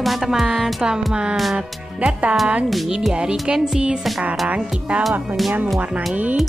teman-teman, selamat datang di Diari Kenzi Sekarang kita waktunya mewarnai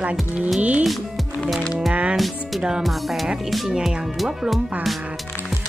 lagi dengan spidol mapet isinya yang 24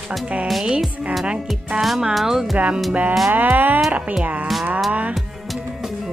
Oke, sekarang kita mau gambar apa ya?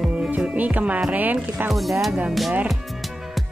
Lucu nih kemarin kita udah gambar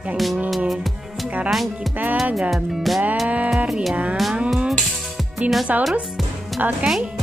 yang ini Sekarang kita gambar yang dinosaurus Oke? Okay?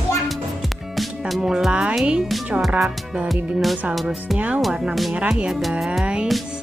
Kita mulai corak dari dinosaurusnya warna merah ya guys.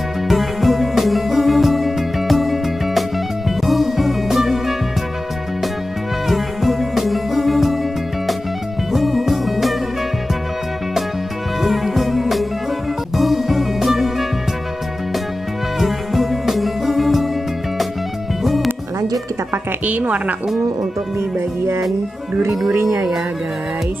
Warna ungu untuk di bagian duri-durinya ya guys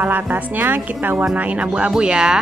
kepala atasnya kita warnain abu-abu ya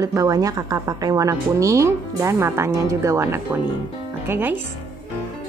kulit bawahnya kakak pakai warna kuning dan matanya juga warna kuning. Oke okay, guys.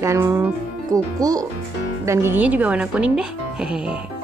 Dan kuku dan giginya juga warna kuning deh. Hehehe.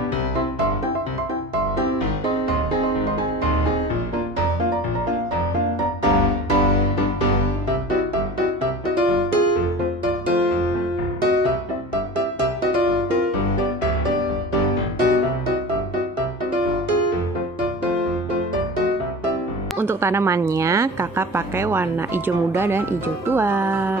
Tanamannya, kakak pakai warna hijau muda dan hijau tua.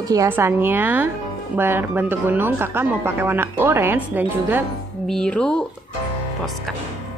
Untuk hiasannya berbentuk gunung, kakak mau pakai warna orange dan juga biru postcard.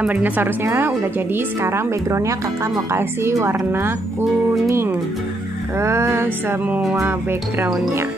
Gambar dinosaurusnya udah jadi. Sekarang backgroundnya kakak mau kasih warna kuning ke semua backgroundnya.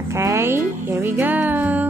Oke, here we go.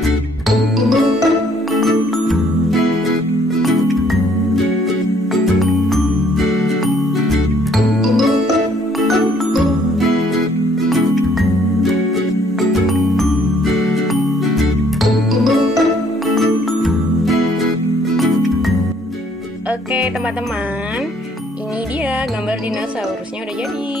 Teman-teman, ini dia gambar dinosaurusnya udah jadi.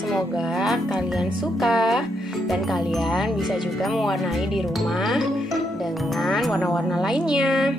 Semoga kalian suka dan kalian bisa juga mewarnai di rumah dengan warna-warna lainnya.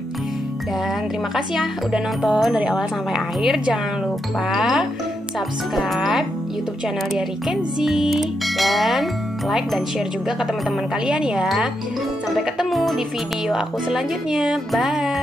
Dan terima kasih ya udah nonton dari awal sampai akhir. Jangan lupa subscribe YouTube channel dari Kenzi dan like dan share juga ke teman-teman kalian ya. Sampai ketemu di video aku selanjutnya. Bye.